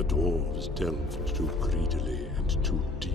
The dwarves delved too greedily and too deep.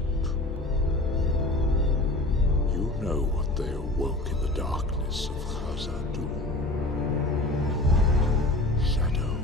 You know what they awoke in the darkness of Khazad-dûm. Shadow.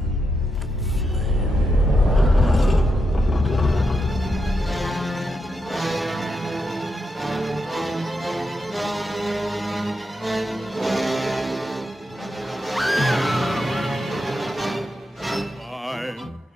and time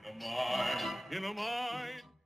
in a mine.